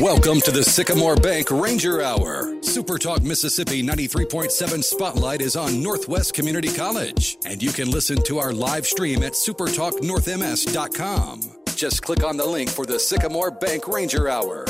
Welcome to the Sycamore Bank Ranger Hour. Super Talk Mississippi 93.7 Spotlight is on Northwest Community College, and you can listen to our live stream at supertalknorthms.com. Just click on the link for the Sycamore Bank Ranger Hour.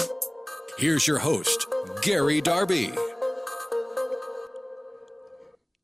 Here's your host, Gary Darby.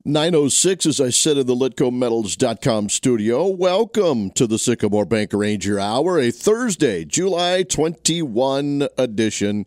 906, as I said in the LitcoMetals.com studio. Welcome to the Sycamore Bank Ranger Hour, a Thursday, July 21 edition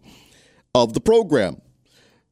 of the program.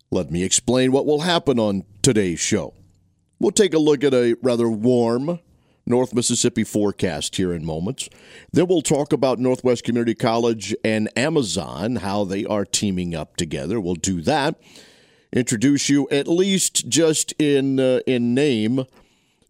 Let me explain what will happen on today's show. We'll take a look at a rather warm North Mississippi forecast here in moments. Then we'll talk about Northwest Community College and Amazon, how they are teaming up together. We'll do that introduce you, at least just in uh, in name,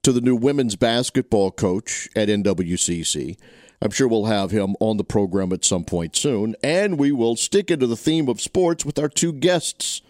to the new women's basketball coach at NWCC. I'm sure we'll have him on the program at some point soon, and we will stick into the theme of sports with our two guests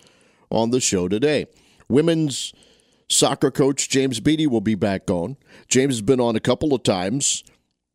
on the show today. Women's soccer coach James Beattie will be back on. James has been on a couple of times.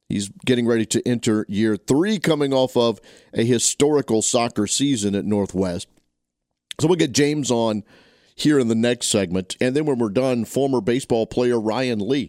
He's getting ready to enter year three, coming off of a historical soccer season at Northwest. So we'll get James on here in the next segment. And then when we're done, former baseball player Ryan Lee.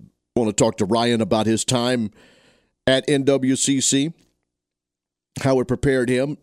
I want to talk to Ryan about his time at NWCC, how it prepared him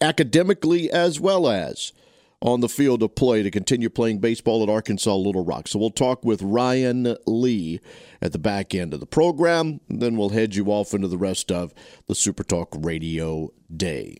academically as well as on the field of play to continue playing baseball at Arkansas Little Rock. So we'll talk with Ryan Lee at the back end of the program. then we'll head you off into the rest of the Super Talk Radio Day.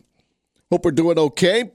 Hope we're doing okay.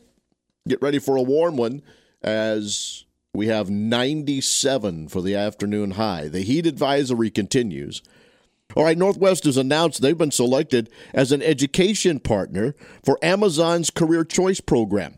Get ready for a warm one as we have 97 for the afternoon high. The heat advisory continues. All right, Northwest has announced they've been selected as an education partner for Amazon's Career Choice program.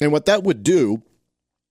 And what that would do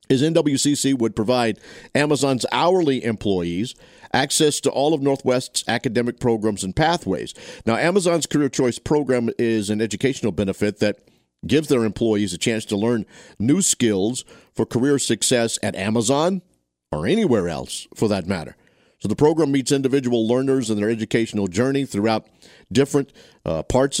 is NWCC would provide Amazon's hourly employees access to all of Northwest's academic programs and pathways. Now, Amazon's Career Choice program is an educational benefit that gives their employees a chance to learn new skills for career success at Amazon or anywhere else for that matter. So the program meets individual learners in their educational journey throughout different uh, parts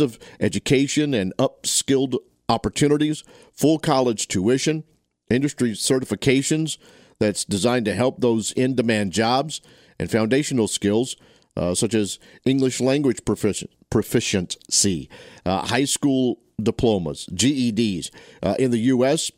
of education and upskilled opportunities, full college tuition, industry certifications that's designed to help those in demand jobs, and foundational skills uh, such as English language proficiency, uh, high school diplomas, GEDs. Uh, in the U.S.,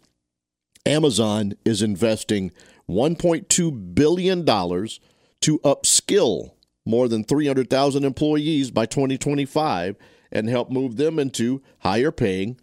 Amazon is investing $1.2 billion to upskill more than 300,000 employees by 2025 and help move them into higher paying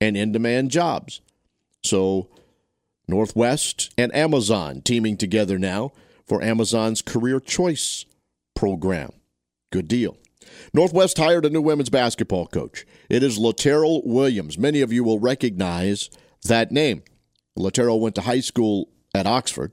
and in demand jobs. So, Northwest and Amazon teaming together now for Amazon's Career Choice program. Good deal. Northwest hired a new women's basketball coach. It is Laterrell Williams. Many of you will recognize that name. Laterrell went to high school at Oxford,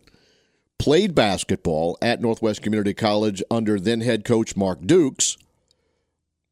played basketball at Northwest Community College under then head coach Mark Dukes,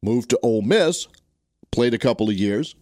moved to Ole Miss, played a couple of years,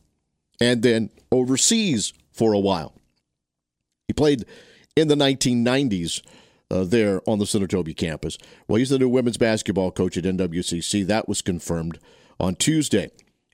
and then overseas for a while. He played in the 1990s uh, there on the Senatobia campus. Well, he's the new women's basketball coach at NWCC. That was confirmed on Tuesday.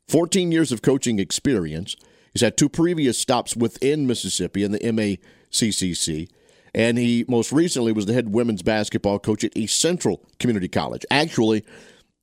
14 years of coaching experience. He's had two previous stops within Mississippi in the MACCC. And he most recently was the head women's basketball coach at East Central Community College. Actually,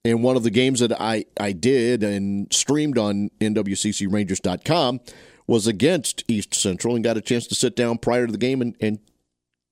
in one of the games that I, I did and streamed on NWCCRangers.com was against East Central and got a chance to sit down prior to the game and, and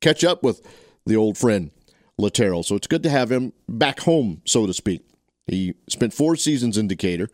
catch up with the old friend Laterrell. So it's good to have him back home, so to speak. He spent four seasons in Decatur,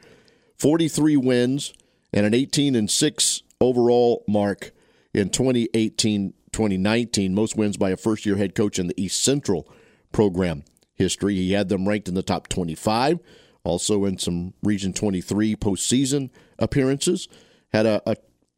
43 wins, and an 18 and 6 overall mark in 2018 2019. Most wins by a first year head coach in the East Central program history. He had them ranked in the top 25, also in some Region 23 postseason appearances. Had a, a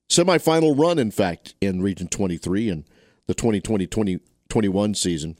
semifinal run, in fact, in Region 23 and the 2020 2021 season.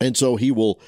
And so he will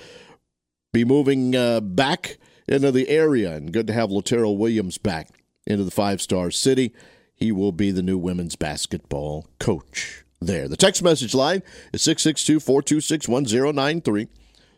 be moving uh, back into the area, and good to have Laterrell Williams back into the five star city. He will be the new women's basketball coach there. The text message line is 662 426 1093.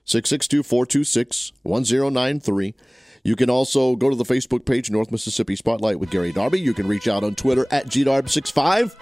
662 426 1093. You can also go to the Facebook page, North Mississippi Spotlight with Gary Darby. You can reach out on Twitter at GDarb65.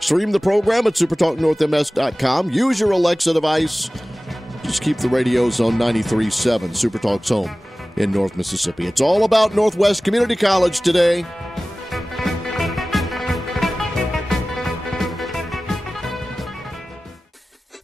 Stream the program at supertalknorthms.com. Use your Alexa device. Just keep the radios on 93.7, Supertalk's home in North Mississippi. It's all about Northwest Community College today.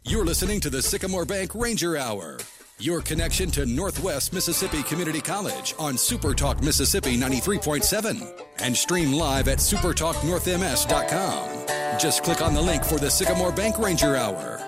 You're listening to the Sycamore Bank Ranger Hour. Your connection to Northwest Mississippi Community College on Supertalk Mississippi 93.7 and stream live at supertalknorthms.com. Just click on the link for the Sycamore Bank Ranger Hour.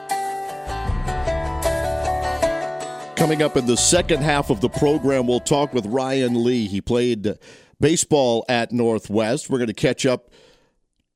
Coming up in the second half of the program, we'll talk with Ryan Lee. He played baseball at Northwest. We're going to catch up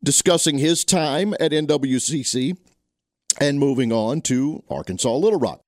discussing his time at NWCC and moving on to Arkansas Little Rock.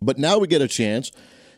But now we get a chance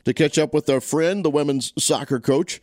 to catch up with our friend, the women's soccer coach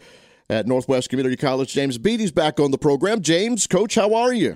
at Northwest Community College, James Beattie's back on the program. James, coach, how are you?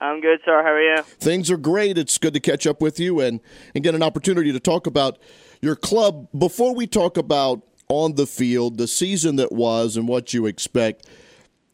I'm good, sir. How are you? Things are great. It's good to catch up with you and, and get an opportunity to talk about your club. Before we talk about on the field, the season that was, and what you expect,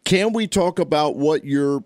can we talk about what your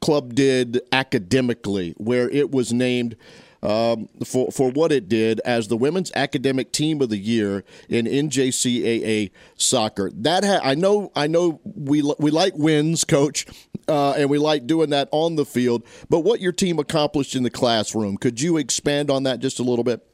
club did academically, where it was named um, for for what it did as the women's academic team of the year in NJCAA soccer. That ha- I know I know we we like wins, coach, uh, and we like doing that on the field. But what your team accomplished in the classroom, could you expand on that just a little bit?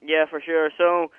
Yeah, for sure. So.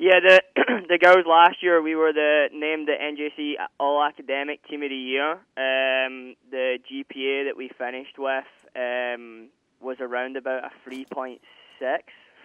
Yeah, the the girls last year we were the named the NJC All Academic Team of the Year. Um, the GPA that we finished with um, was around about a 3.6,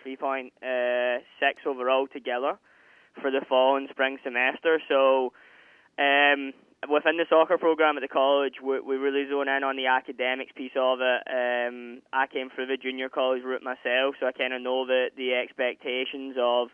3.6 overall together for the fall and spring semester. So um, within the soccer program at the college, we, we really zone in on the academics piece of it. Um, I came through the junior college route myself, so I kind of know the the expectations of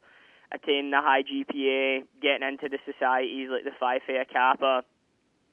attaining a high GPA, getting into the societies like the Phi Theta Kappa,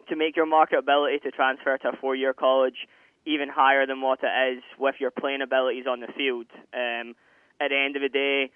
to make your marketability to transfer to a four-year college even higher than what it is with your playing abilities on the field. Um, at the end of the day,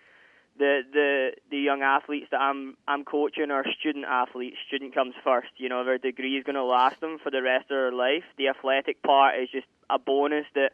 the the the young athletes that I'm I'm coaching are student athletes. Student comes first. You know, their degree is going to last them for the rest of their life. The athletic part is just a bonus that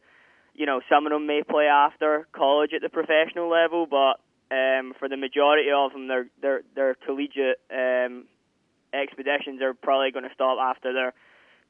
you know some of them may play after college at the professional level, but um, for the majority of them, their their their collegiate um, expeditions are probably going to stop after their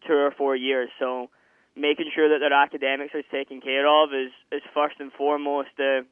two or four years. So making sure that their academics are taken care of is is first and foremost the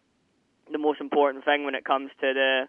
the most important thing when it comes to the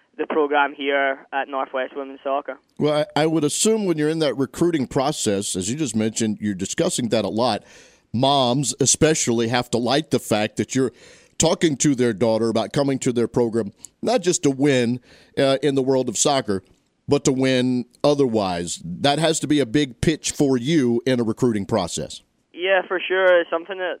the program here at Northwest Women's Soccer. Well, I, I would assume when you're in that recruiting process, as you just mentioned, you're discussing that a lot. Moms, especially, have to like the fact that you're talking to their daughter about coming to their program, not just to win uh, in the world of soccer, but to win otherwise. That has to be a big pitch for you in a recruiting process. Yeah, for sure. It's something that,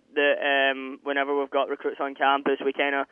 that um, whenever we've got recruits on campus, we kind of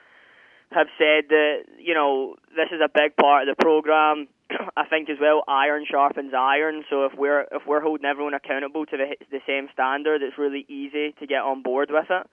have said that you know this is a big part of the program. I think as well, iron sharpens iron. So if we're if we're holding everyone accountable to the the same standard, it's really easy to get on board with it.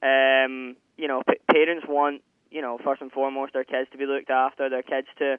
Um, you know, p- parents want you know first and foremost their kids to be looked after, their kids to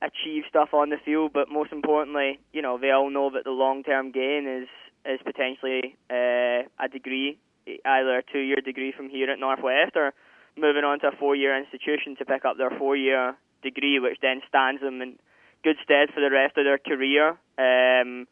achieve stuff on the field, but most importantly, you know, they all know that the long term gain is is potentially uh, a degree, either a two year degree from here at Northwest or moving on to a four year institution to pick up their four year degree, which then stands them in good stead for the rest of their career um,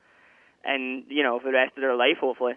and, you know, for the rest of their life, hopefully.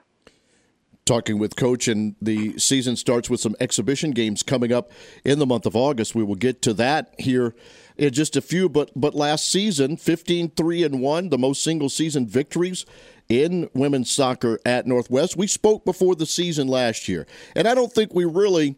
Talking with coach and the season starts with some exhibition games coming up in the month of august. We will get to that here in just a few but but last season 15 3 and 1 the most single season victories in women's soccer at northwest we spoke before the season last year and i don't think we really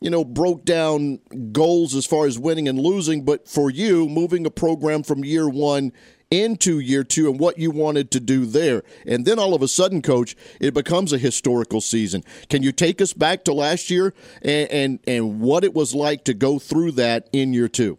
you know broke down goals as far as winning and losing but for you moving a program from year one into year two and what you wanted to do there. And then all of a sudden, coach, it becomes a historical season. Can you take us back to last year and, and, and what it was like to go through that in year two?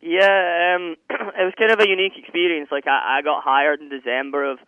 Yeah, um, it was kind of a unique experience. Like I, I got hired in December of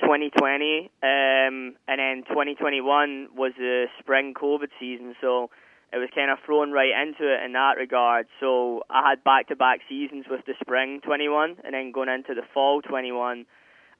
2020, um, and then 2021 was the spring COVID season. So it was kind of thrown right into it in that regard. So I had back-to-back seasons with the spring 21 and then going into the fall 21.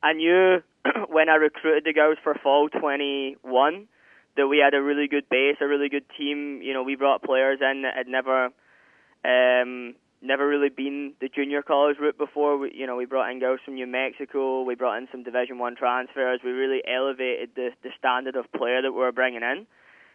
I knew when I recruited the girls for fall 21 that we had a really good base, a really good team. You know, we brought players in that had never, um, never really been the junior college route before. We, you know, we brought in girls from New Mexico. We brought in some Division One transfers. We really elevated the the standard of player that we were bringing in.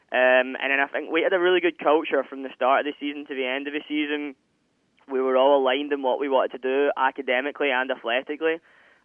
Um, and then I think we had a really good culture from the start of the season to the end of the season. We were all aligned in what we wanted to do academically and athletically.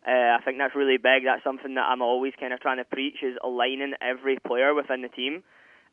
Uh, I think that's really big. That's something that I'm always kind of trying to preach is aligning every player within the team,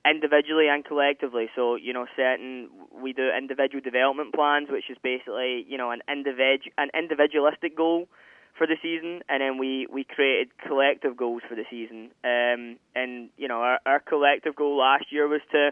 individually and collectively. So you know, certain we do individual development plans, which is basically you know an individual an individualistic goal for the season, and then we we created collective goals for the season. Um, and you know, our, our collective goal last year was to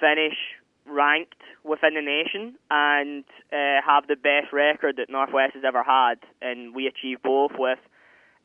finish ranked within the nation and uh, have the best record that Northwest has ever had, and we achieved both with.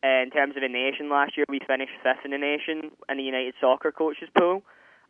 Uh, in terms of the nation last year, we finished fifth in the nation in the United Soccer Coaches Pool,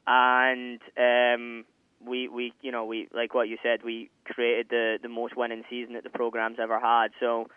and um, we we you know we like what you said, we created the the most winning season that the program's ever had. So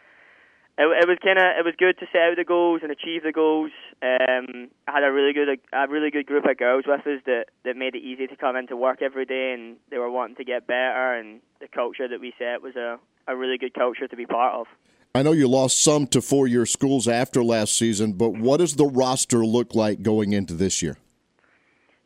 it, it was kind of it was good to set out the goals and achieve the goals. Um, I had a really good a really good group of girls with us that that made it easy to come into work every day, and they were wanting to get better. And the culture that we set was a a really good culture to be part of. I know you lost some to four year schools after last season, but what does the roster look like going into this year?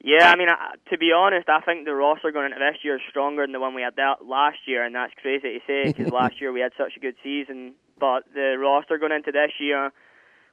Yeah, I mean, to be honest, I think the roster going into this year is stronger than the one we had that last year, and that's crazy to say because last year we had such a good season. But the roster going into this year,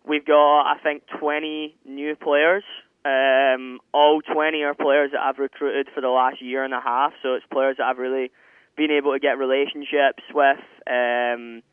we've got I think 20 new players. Um, all 20 are players that I've recruited for the last year and a half, so it's players that I've really been able to get relationships with um,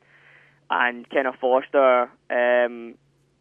and kind of foster, um,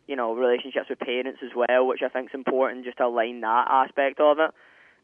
you know, relationships with parents as well, which I think is important just to align that aspect of it.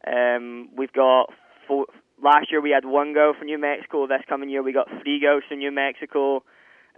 Um, we've got four, last year we had one girl from New Mexico. This coming year we got three girls from New Mexico.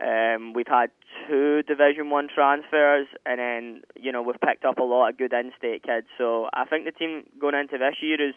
Um, we've had two Division One transfers, and then you know we've picked up a lot of good in-state kids. So I think the team going into this year is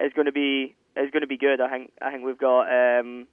is going to be is going to be good. I think I think we've got um,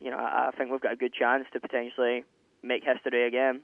you know I think we've got a good chance to potentially make history again.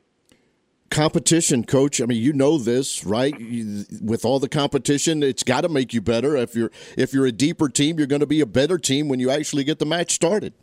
Competition, coach. I mean, you know this, right? You, with all the competition, it's got to make you better. If you're if you're a deeper team, you're going to be a better team when you actually get the match started.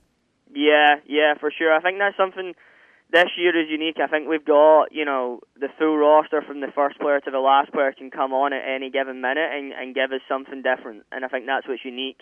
Yeah, yeah, for sure. I think that's something this year is unique. I think we've got, you know, the full roster from the first player to the last player can come on at any given minute and, and give us something different. And I think that's what's unique.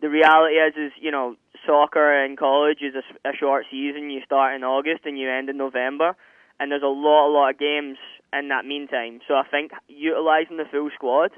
The reality is, is you know, soccer in college is a, a short season. You start in August and you end in November, and there's a lot, a lot of games in that meantime. So I think utilising the full squad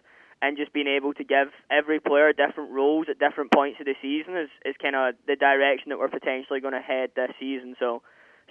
and just being able to give every player different roles at different points of the season is, is kind of the direction that we're potentially going to head this season. So,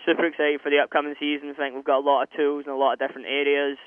super excited for the upcoming season. I think we've got a lot of tools in a lot of different areas,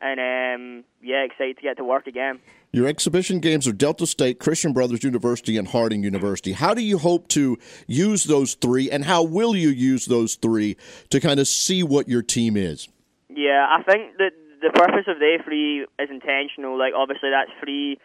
and um, yeah, excited to get to work again. Your exhibition games are Delta State, Christian Brothers University, and Harding University. How do you hope to use those three, and how will you use those three to kind of see what your team is? Yeah, I think that the purpose of the three is intentional. Like obviously that's three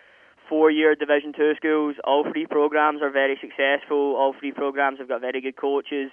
four-year Division Two schools. All three programs are very successful. All three programs have got very good coaches.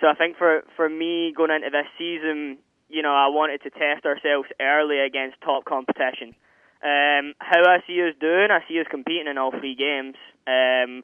So I think for for me going into this season, you know, I wanted to test ourselves early against top competition. Um, how I see us doing, I see us competing in all three games. Um,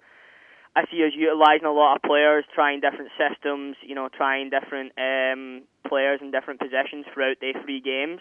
I see us utilising a lot of players, trying different systems, you know, trying different um, players in different positions throughout the three games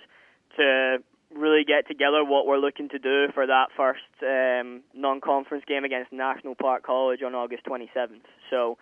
to really get together what we're looking to do for that first um, non-conference game against National Park College on August 27th. So,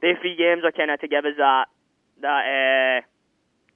these three games are kind of to give us that that uh,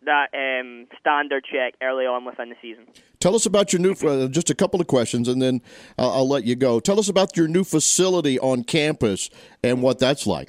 that um, standard check early on within the season. Tell us about your new. Uh, just a couple of questions, and then I'll, I'll let you go. Tell us about your new facility on campus and what that's like.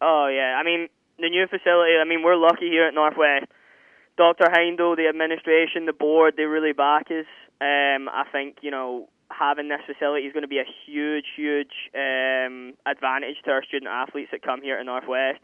Oh yeah, I mean the new facility. I mean we're lucky here at Northwest Dr. Heindl, the administration, the board, they really back us. Um, I think, you know, having this facility is going to be a huge, huge um, advantage to our student athletes that come here to Northwest.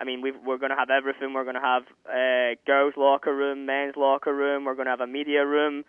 I mean, we are going to have everything. We're going to have a uh, girls' locker room, men's locker room. We're going to have a media room.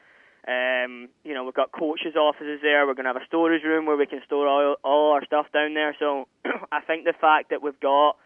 Um, you know, we've got coaches' offices there. We're going to have a storage room where we can store all, all our stuff down there. So I think the fact that we've got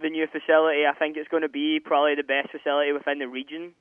the new facility, I think it's going to be probably the best facility within the region.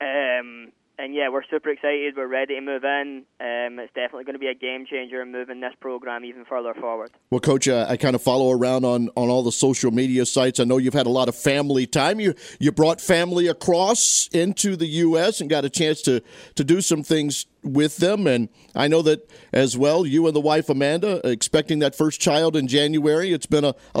Um, and yeah, we're super excited. We're ready to move in. Um, it's definitely going to be a game changer in moving this program even further forward. Well, Coach, uh, I kind of follow around on, on all the social media sites. I know you've had a lot of family time. You you brought family across into the U.S. and got a chance to to do some things with them. And I know that as well, you and the wife Amanda expecting that first child in January. It's been a, a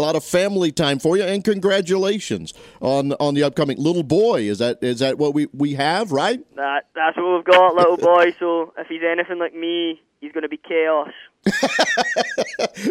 lot of family time for you, and congratulations on on the upcoming little boy. Is that is that what we, we have, right? That that's what we've got, little boy. So if he's anything like me, he's going to be chaos.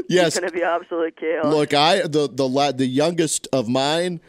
yes, he's going to be absolute chaos. Look, I the the the youngest of mine.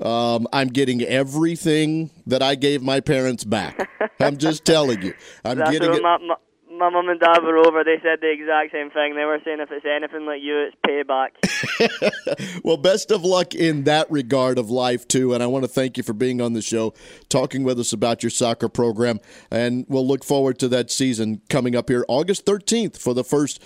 Um, I'm getting everything that I gave my parents back. I'm just telling you. I'm That's getting it. My, my, my mum and dad were over. They said the exact same thing. They were saying if it's anything like you, it's payback. well, best of luck in that regard of life, too. And I want to thank you for being on the show, talking with us about your soccer program. And we'll look forward to that season coming up here August 13th for the first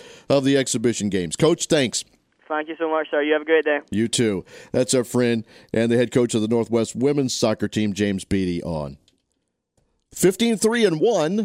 of the exhibition games. Coach, thanks. Thank you so much, sir. You have a great day. You too. That's our friend and the head coach of the Northwest women's soccer team, James Beattie, on. 15 3 and 1.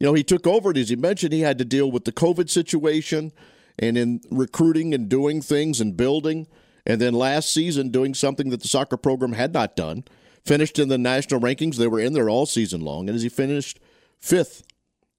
You know, he took over, and as he mentioned, he had to deal with the COVID situation and in recruiting and doing things and building. And then last season, doing something that the soccer program had not done. Finished in the national rankings. They were in there all season long. And as he finished fifth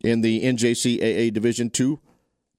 in the NJCAA Division II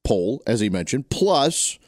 poll, as he mentioned, plus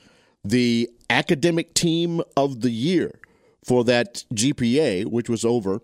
the academic team of the year for that GPA, which was over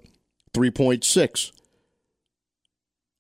3.6.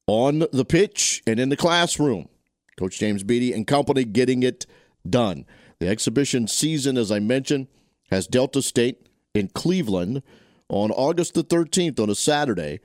On the pitch and in the classroom, Coach James Beattie and company getting it done. The exhibition season, as I mentioned, has Delta State in Cleveland on August the 13th on a Saturday.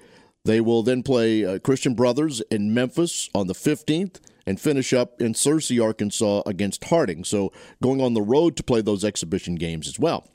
They will then play uh, Christian Brothers in Memphis on the 15th and finish up in Searcy, Arkansas against Harding. So going on the road to play those exhibition games as well.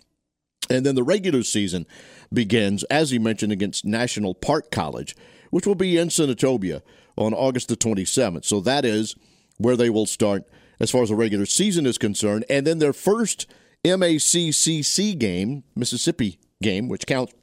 And then the regular season begins, as he mentioned, against National Park College, which will be in Senatobia on August the 27th. So that is where they will start as far as the regular season is concerned. And then their first MACCC game, Mississippi game, which counts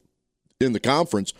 in the conference,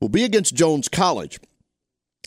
will be against Jones College.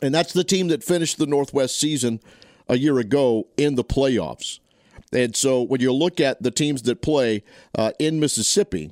And that's the team that finished the Northwest season a year ago in the playoffs. And so when you look at the teams that play uh, in Mississippi,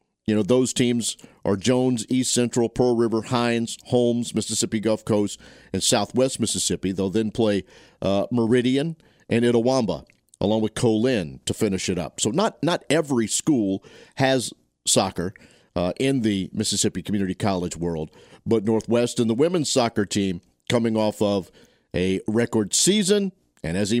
you know, those teams are Jones, East Central, Pearl River, Hinds, Holmes, Mississippi Gulf Coast, and Southwest Mississippi. They'll then play uh, Meridian and Itawamba along with Co-Lin to finish it up. So not not every school has soccer uh, in the Mississippi Community College world, but Northwest and the women's soccer team coming off of a record season, and as he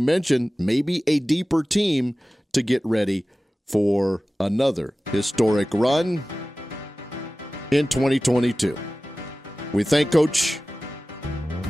mentioned, maybe a deeper team to get ready for another historic run in 2022. We thank Coach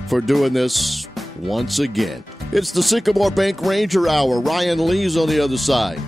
for doing this once again. It's the Sycamore Bank Ranger Hour. Ryan Lee's on the other side.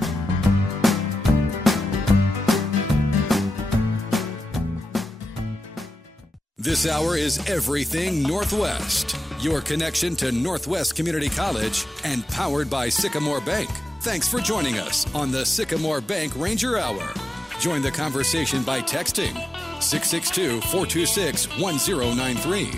This hour is Everything Northwest, your connection to Northwest Community College and powered by Sycamore Bank. Thanks for joining us on the Sycamore Bank Ranger Hour. Join the conversation by texting 662 426 1093.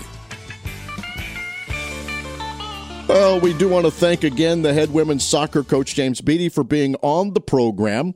Well, we do want to thank again the head women's soccer coach, James Beattie, for being on the program.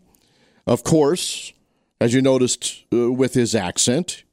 Of course, as you noticed uh, with his accent,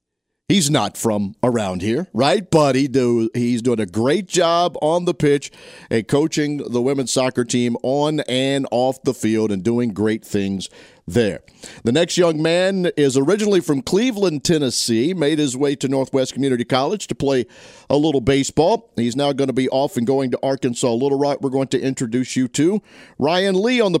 He's not from around here, right? But he do he's doing a great job on the pitch and coaching the women's soccer team on and off the field and doing great things there. The next young man is originally from Cleveland, Tennessee, made his way to Northwest Community College to play a little baseball. He's now going to be off and going to Arkansas Little Rock. We're going to introduce you to Ryan Lee on the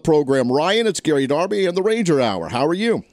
program. Ryan, it's Gary Darby and the Ranger Hour. How are you?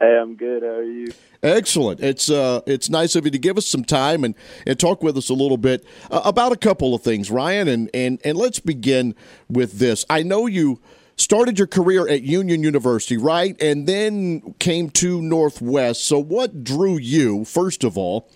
Hey, I'm good. How are you? Excellent. It's uh, it's nice of you to give us some time and, and talk with us a little bit uh, about a couple of things, Ryan. And, and and let's begin with this. I know you started your career at Union University, right, and then came to Northwest. So, what drew you, first of all,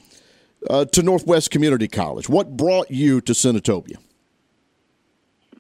uh, to Northwest Community College? What brought you to Senatobia?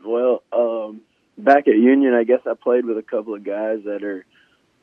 Well, um, back at Union, I guess I played with a couple of guys that are,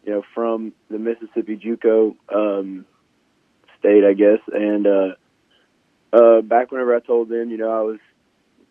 you know, from the Mississippi JUCO um, state, I guess. And uh, uh, back whenever I told them, you know, I was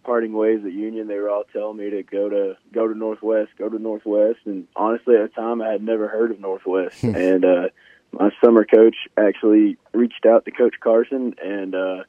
parting ways at Union, they were all telling me to go to go to Northwest, go to Northwest. And honestly, at the time, I had never heard of Northwest. and uh, my summer coach actually reached out to Coach Carson, and uh,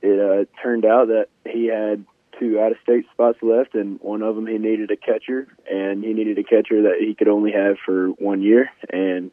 it uh, turned out that he had two out of state spots left, and one of them he needed a catcher, and he needed a catcher that he could only have for one year, and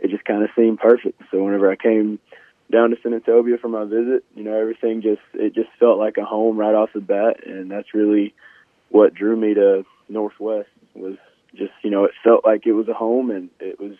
it just kind of seemed perfect. So whenever I came down to Senatobia for my visit, you know, everything just it just felt like a home right off the bat, and that's really what drew me to Northwest was just you know it felt like it was a home, and it was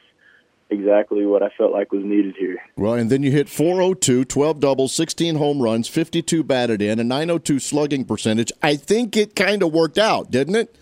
exactly what I felt like was needed here. Well, and then you hit 402, 12 doubles, 16 home runs, 52 batted in, a 902 slugging percentage. I think it kind of worked out, didn't it?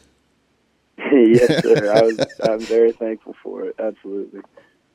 yes, sir. I was I'm very thankful for it. Absolutely.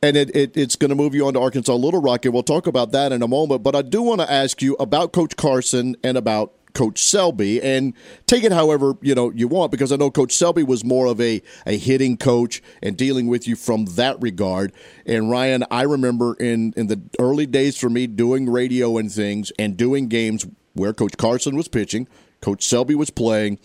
And it, it it's going to move you on to Arkansas Little Rock, and we'll talk about that in a moment. But I do want to ask you about Coach Carson and about Coach Selby, and take it however you know you want, because I know Coach Selby was more of a, a hitting coach and dealing with you from that regard. And Ryan, I remember in in the early days for me doing radio and things and doing games where Coach Carson was pitching, Coach Selby was playing,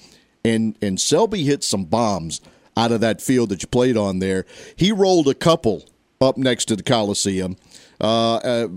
and and Selby hit some bombs out of that field that you played on there. He rolled a couple up next to the Coliseum. Uh, uh,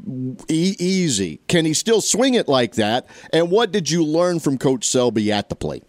e- easy. Can he still swing it like that? And what did you learn from Coach Selby at the plate?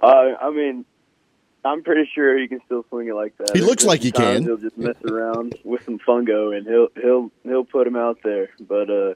Uh, I mean, I'm pretty sure he can still swing it like that. He looks like he can. He'll just mess around with some fungo, and he'll he'll he'll put him out there. But uh,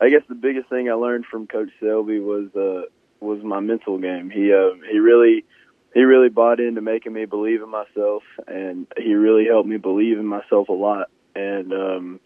I guess the biggest thing I learned from Coach Selby was uh, was my mental game. He uh, he really he really bought into making me believe in myself, and he really helped me believe in myself a lot. And um,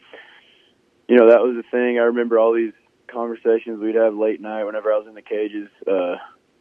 you know that was the thing. I remember all these conversations we'd have late night whenever I was in the cages. Uh,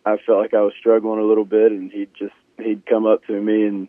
I felt like I was struggling a little bit, and he'd just he'd come up to me and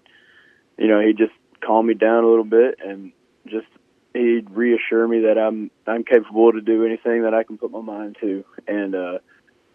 you know he'd just calm me down a little bit and just he'd reassure me that I'm I'm capable to do anything that I can put my mind to. And uh,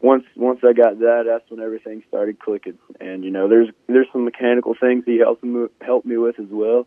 once once I got that, that's when everything started clicking. And you know, there's there's some mechanical things he helped me helped me with as well.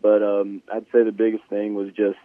But um, I'd say the biggest thing was just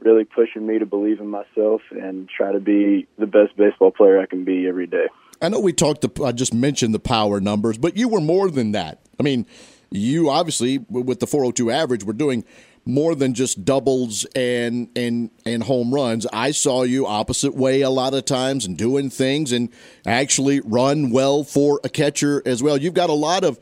really pushing me to believe in myself and try to be the best baseball player I can be every day. I know we talked. I just mentioned the power numbers, but you were more than that. I mean, you obviously with the 402 average were doing more than just doubles and and and home runs. I saw you opposite way a lot of times and doing things and actually run well for a catcher as well. You've got a lot of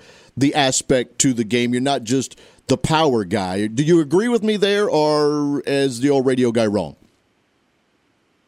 the aspect to the game. You're not just the power guy. Do you agree with me there, or is the old radio guy wrong?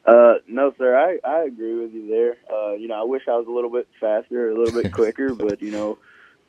Uh, no, sir. I, I agree with you there. Uh, you know, I wish I was a little bit faster, a little bit quicker, but you know,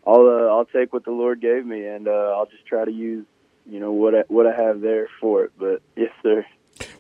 I'll uh, I'll take what the Lord gave me, and uh, I'll just try to use you know what I, what I have there for it. But yes, sir.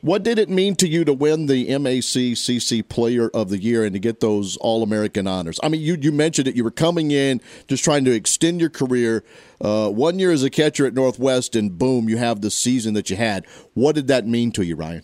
What did it mean to you to win the MACCC Player of the Year and to get those All American honors? I mean, you you mentioned it. You were coming in just trying to extend your career. Uh, one year as a catcher at Northwest, and boom, you have the season that you had. What did that mean to you, Ryan?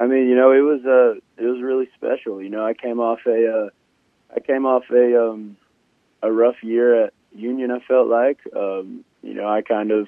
I mean, you know, it was uh, it was really special. You know, I came off a uh, I came off a um, a rough year at Union. I felt like, um, you know, I kind of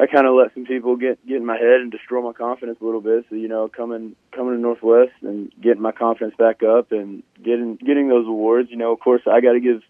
I kind of let some people get get in my head and destroy my confidence a little bit. So you know, coming coming to Northwest and getting my confidence back up and getting getting those awards. You know, of course, I got to give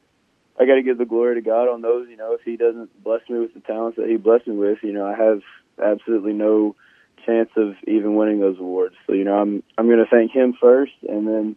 I got to give the glory to God on those. You know, if He doesn't bless me with the talents that He blessed me with, you know, I have absolutely no chance of even winning those awards. So you know, I'm I'm going to thank him first, and then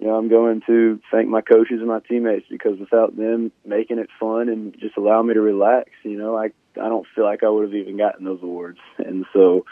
you know I'm going to thank my coaches and my teammates because without them making it fun and just allow me to relax, you know, I I don't feel like I would have even gotten those awards. And so,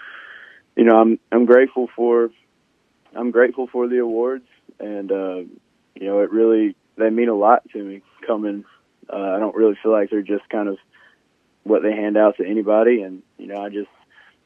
you know, I'm I'm grateful for I'm grateful for the awards, and uh, you know, it really they mean a lot to me. Coming, uh, I don't really feel like they're just kind of what they hand out to anybody, and you know, I just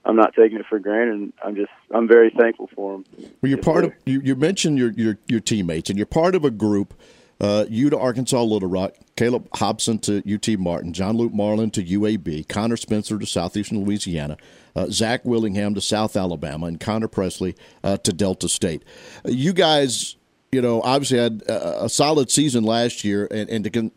I'm not taking it for granted. And I'm just I'm very thankful for them. Well, you're part of you, you mentioned your, your your teammates, and you're part of a group. Uh, you to Arkansas Little Rock, Caleb Hobson to UT Martin, John Luke Marlin to UAB, Connor Spencer to Southeastern Louisiana, uh, Zach Willingham to South Alabama, and Connor Presley uh, to Delta State. You guys you know, obviously had a, solid season last year, and and to,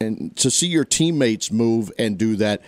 and to see your teammates move and do that.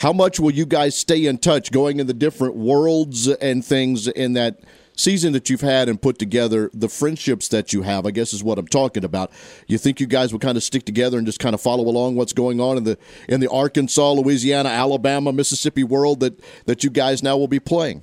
How much will you guys stay in touch, going in the different worlds and things in that season that you've had and put together, the friendships that you have? I guess is what I'm talking about. You think you guys will kind of stick together and just kind of follow along what's going on in the in the Arkansas, Louisiana, Alabama, Mississippi world that that you guys now will be playing?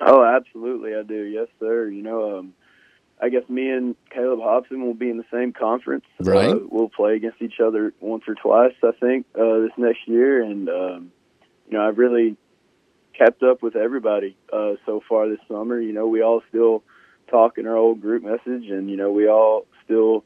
Oh, absolutely, I do. Yes, sir. You know. Um, I guess me and Caleb Hobson will be in the same conference. Right. Uh, we'll play against each other once or twice, I think, uh, this next year. And, um, you know, I've really kept up with everybody uh, so far this summer. You know, we all still talk in our old group message, and, you know, we all still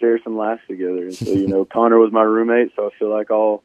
share some laughs together. And so, you know, Connor was my roommate, so I feel like I'll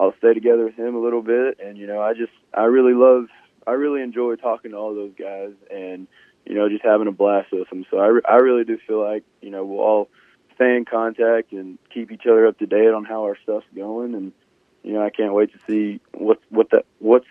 I'll stay together with him a little bit. And, you know, I just, I really love, I really enjoy talking to all those guys. And, you know, just having a blast with them. So I, I really do feel like, you know, we'll all stay in contact and keep each other up to date on how our stuff's going. And, you know, I can't wait to see what, what that, what's,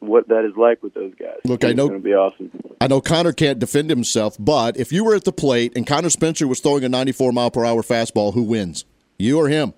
what that is like with those guys. Look, I know it's going to be awesome. I know Connor can't defend himself, but if you were at the plate and Connor Spencer was throwing a 94 mile per hour fastball, who wins? You or him?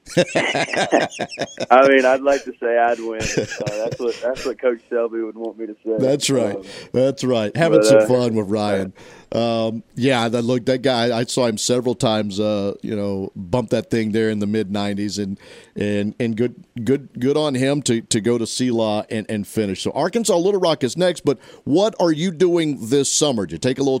I mean, I'd like to say I'd win. Uh, that's what that's what Coach Selby would want me to say. That's right. Um, that's right. Having but, some uh, fun with Ryan. Um, yeah, that look that guy. I saw him several times. Uh, you know, bump that thing there in the mid '90s, and and and good good good on him to to go to Selah and and finish. So Arkansas Little Rock is next. But what are you doing this summer? Did you take a little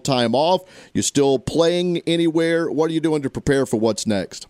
time off? You still playing anywhere? What are you doing to prepare for what's next?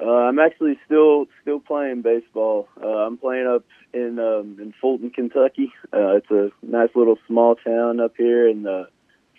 Uh, I'm actually still still playing baseball. Uh, I'm playing up in um, in Fulton, Kentucky. Uh, it's a nice little small town up here in the,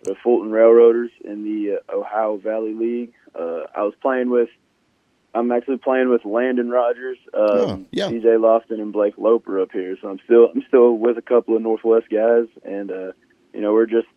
the Fulton Railroaders in the uh, Ohio Valley League. Uh, I was playing with. I'm actually playing with Landon Rogers, um, oh, yeah. DJ Lofton, and Blake Loper up here. So I'm still I'm still with a couple of Northwest guys, and uh, you know we're just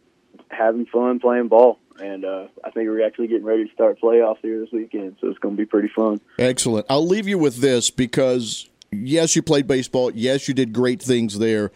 having fun playing ball and uh, I think we're actually getting ready to start playoffs here this weekend, so it's going to be pretty fun. Excellent. I'll leave you with this because yes, you played baseball. Yes, you did great things there.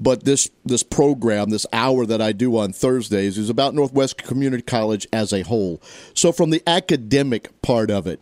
But this this program, this hour that I do on Thursdays, is about Northwest Community College as a whole. So, from the academic part of it,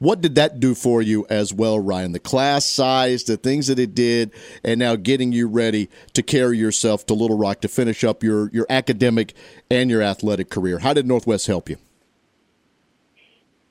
what did that do for you as well, Ryan? The class size, the things that it did, and now getting you ready to carry yourself to Little Rock to finish up your, your academic and your athletic career. How did Northwest help you?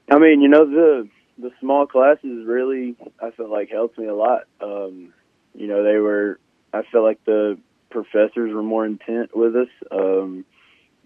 I mean, you know, the the small classes really, I felt like helped me a lot. Um, you know, they were, I felt like the professors were more intent with us. Um,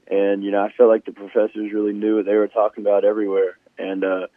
and, you know, I felt like the professors really knew what they were talking about everywhere. And, uh,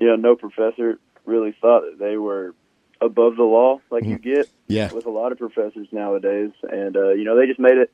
you know, no professor really thought that they were above the law like you mm-hmm. get yeah. with a lot of professors nowadays. And uh, you know, they just made it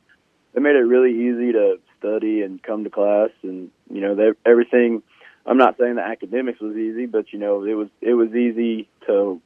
they made it really easy to study and come to class and you know, they, everything I'm not saying the academics was easy, but you know, it was it was easy to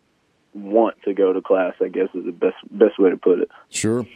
want to go to class, I guess is the best best way to put it. Sure.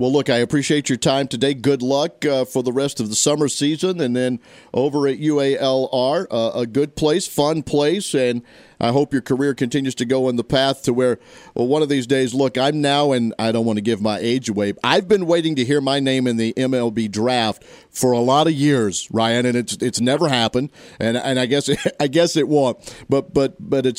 Well, look, I appreciate your time today. Good luck uh, for the rest of the summer season, and then over at UALR, uh, a good place, fun place, and I hope your career continues to go in the path to where, well, one of these days, look, I'm now, and I don't want to give my age away. I've been waiting to hear my name in the MLB draft for a lot of years, Ryan, and it's it's never happened, and and I guess I guess it won't. But but but at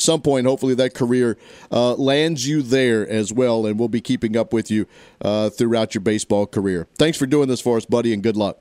some point, hopefully, that career uh, lands you there as well, and we'll be keeping up with you uh, throughout your baseball career. Thanks for doing this for us, buddy, and good luck.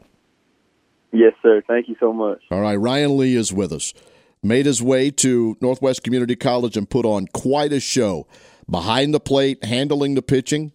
Yes, sir. Thank you so much. All right, Ryan Lee is with us made his way to Northwest Community College and put on quite a show behind the plate, handling the pitching,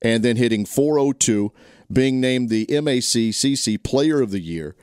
and then hitting 402, being named the MACCC Player of the Year.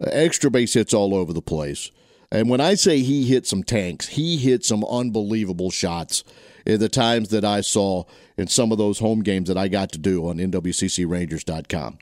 Uh, extra base hits all over the place. And when I say he hit some tanks, he hit some unbelievable shots in the times that I saw in some of those home games that I got to do on NWCCRangers.com.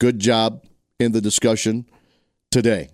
Good job in the discussion today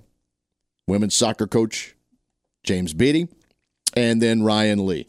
women's soccer coach James Beattie, and then Ryan Lee.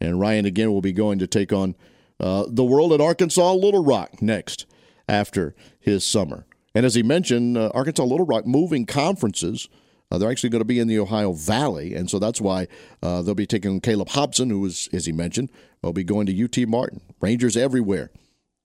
And Ryan again will be going to take on uh, the world at Arkansas Little Rock next after his summer. And as he mentioned, uh, Arkansas Little Rock moving conferences Uh, they're actually going to be in the Ohio Valley, and so that's why uh, they'll be taking Caleb Hobson, who is, as he mentioned, will be going to UT Martin. Rangers everywhere.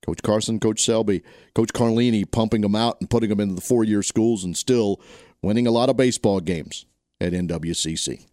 Coach Carson, Coach Selby, Coach Carlini pumping them out and putting them into the four-year schools, and still winning a lot of baseball games at NWCC.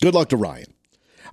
Good luck to Ryan.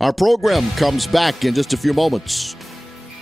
Our program comes back in just a few moments.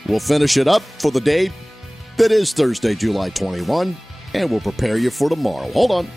We'll finish it up for the day that is Thursday, July 21, and we'll prepare you for tomorrow. Hold on.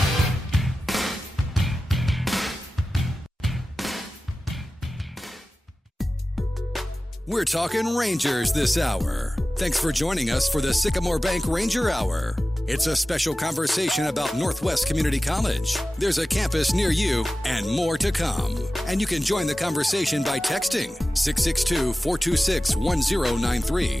We're talking Rangers this hour. Thanks for joining us for the Sycamore Bank Ranger Hour. It's a special conversation about Northwest Community College. There's a campus near you and more to come. And you can join the conversation by texting 662 426 1093.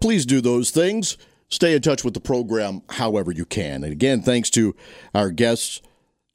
Please do those things. Stay in touch with the program however you can. And again, thanks to our guests.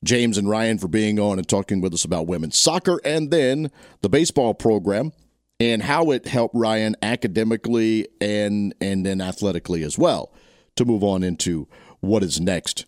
James and Ryan for being on and talking with us about women's soccer and then the baseball program and how it helped Ryan academically and and then athletically as well to move on into what is next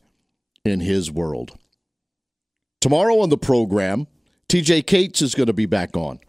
in his world. Tomorrow on the program, TJ Cates is going to be back on.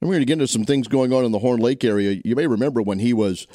And we're going to get into some things going on in the Horn Lake area. You may remember when he was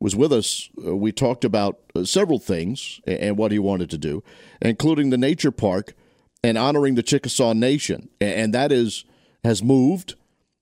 was with us, uh, we talked about uh, several things and, and what he wanted to do, including the nature park and honoring the Chickasaw Nation, and that is has moved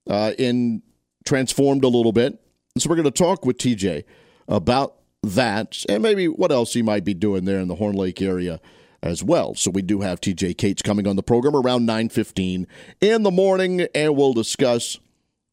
uh, in transformed a little bit. So we're going to talk with TJ about that and maybe what else he might be doing there in the Horn Lake area as well. So we do have TJ Cates coming on the program around 9:15 in the morning and we'll discuss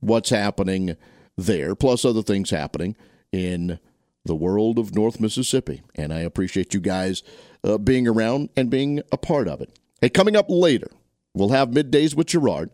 what's happening there plus other things happening in the world of North Mississippi. And I appreciate you guys uh, being around and being a part of it. Hey, coming up later, we'll have middays with Gerard.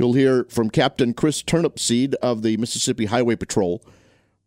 You'll hear from Captain Chris Turnipseed of the Mississippi Highway Patrol.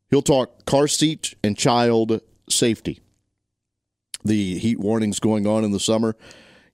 He'll talk car seat and child safety. The heat warnings going on in the summer.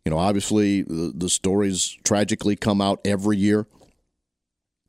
You know, obviously, the, the stories tragically come out every year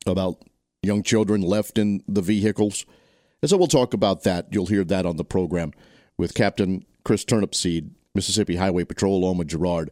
about young children left in the vehicles. And so we'll talk about that. You'll hear that on the program with Captain Chris Turnipseed, Mississippi Highway Patrol, Oma Gerard.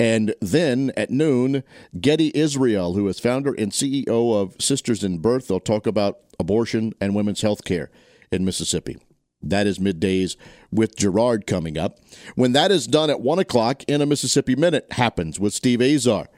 And then at noon, Getty Israel, who is founder and CEO of Sisters in Birth, they'll talk about abortion and women's health care in Mississippi. That is middays with Gerard coming up. When that is done at 1 o'clock, in a Mississippi Minute happens with Steve Azar.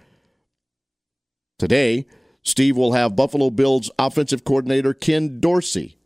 Today, Steve will have Buffalo Bills offensive coordinator Ken Dorsey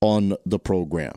on the program.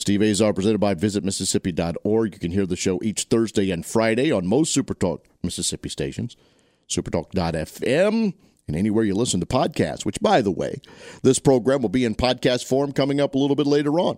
Steve Azar presented by visitmississippi.org. You can hear the show each Thursday and Friday on most Supertalk Mississippi stations, supertalk.fm, and anywhere you listen to podcasts, which, by the way, this program will be in podcast form coming up a little bit later on.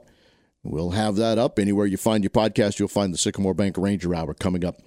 We'll have that up. Anywhere you find your podcast, you'll find the Sycamore Bank Ranger Hour coming up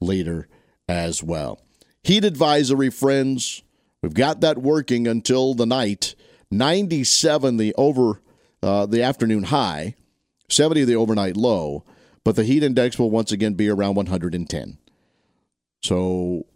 later as well. Heat advisory, friends. We've got that working until the night. 97 the over uh, the afternoon high. 70 the overnight low, but the heat index will once again be around 110. So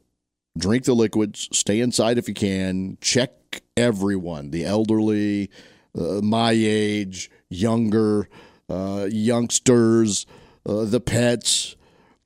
drink the liquids, stay inside if you can, check everyone, the elderly, uh, my age, younger, uh, youngsters, uh, the pets.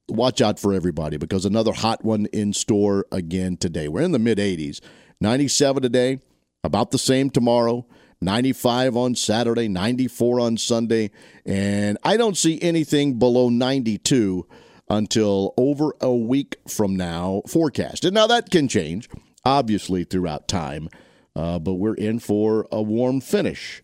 Watch out for everybody because another hot one in store again today. We're in the mid 80s. 97 today, about the same tomorrow. 95 on Saturday, 94 on Sunday, and I don't see anything below 92 until over a week from now forecasted. Now that can change, obviously, throughout time, uh, but we're in for a warm finish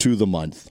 to the month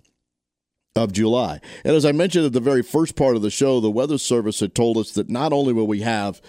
of July. And as I mentioned at the very first part of the show, the Weather Service had told us that not only will we have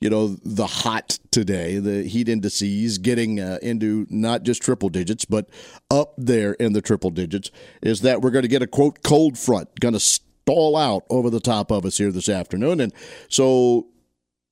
you know, the hot today, the heat indices getting uh, into not just triple digits, but up there in the triple digits, is that we're going to get a quote cold front, going to stall out over the top of us here this afternoon. And so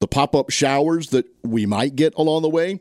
the pop up showers that we might get along the way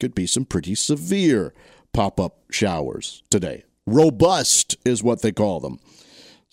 could be some pretty severe pop up showers today. Robust is what they call them.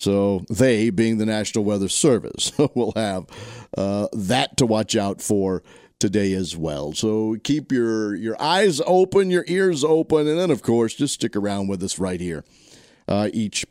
So they, being the National Weather Service, will have uh, that to watch out for today as well. So keep your your eyes open, your ears open, and then of course just stick around with us right here uh, each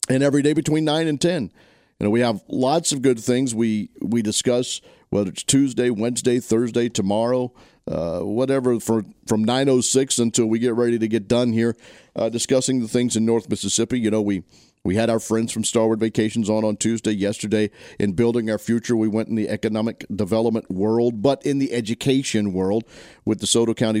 and every day between 9 and 10. You know, we have lots of good things we we discuss whether it's Tuesday, Wednesday, Thursday, tomorrow, uh, whatever for, from 906 until we get ready to get done here uh, discussing the things in North Mississippi. You know, we we had our friends from Starwood Vacations on on Tuesday. Yesterday, in building our future, we went in the economic development world, but in the education world with DeSoto County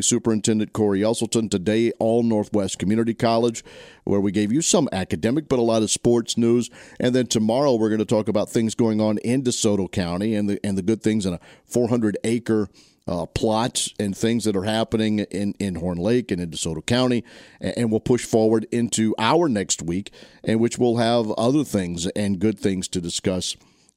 Superintendent Cory Uselton. Today, all Northwest Community College, where we gave you some academic, but a lot of sports news. And then tomorrow, we're going to talk about things going on in DeSoto County and the and the good things in a 400 acre uh, plots and things that are happening in, in Horn Lake and in DeSoto County. And we'll push forward into our next week, in which we'll have other things and good things to discuss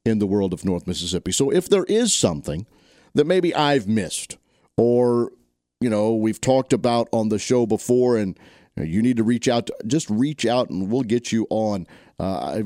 in the world of North Mississippi. So if there is something that maybe I've missed or, you know, we've talked about on the show before and you need to reach out, to, just reach out and we'll get you on. Uh,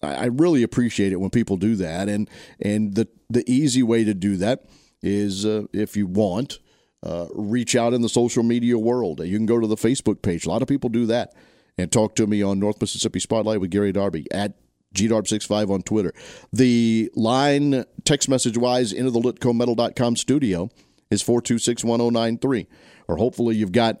I really appreciate it when people do that, and and the the easy way to do that is uh, if you want, uh, reach out in the social media world. You can go to the Facebook page. A lot of people do that and talk to me on North Mississippi Spotlight with Gary Darby at GDarb65 on Twitter. The line text message wise into the litcometal.com studio is 4261093. Or hopefully you've got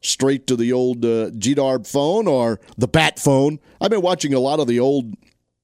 straight to the old uh, GDarb phone or the Bat phone. I've been watching a lot of the old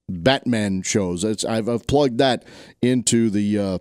Batman shows. I've, I've, plugged that into the uh,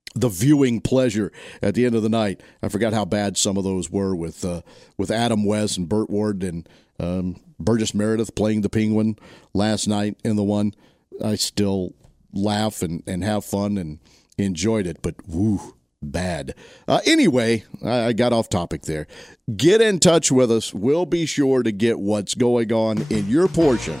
the viewing pleasure at the end of the night. I forgot how bad some of those were with uh, with Adam West and Burt Ward and um, Burgess Meredith playing the Penguin last night in the one. I still laugh and, and have fun and enjoyed it, but woo, bad. Uh, anyway, I, I got off topic there. Get in touch with us. We'll be sure to get what's going on in your portion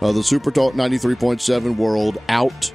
of the Super Talk 93.7 world out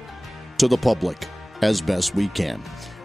to the public as best we can.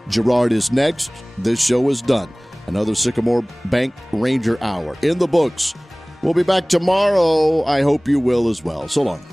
Gerard is next. This show is done. Another Sycamore Bank Ranger Hour in the books. We'll be back tomorrow. I hope you will as well. So long.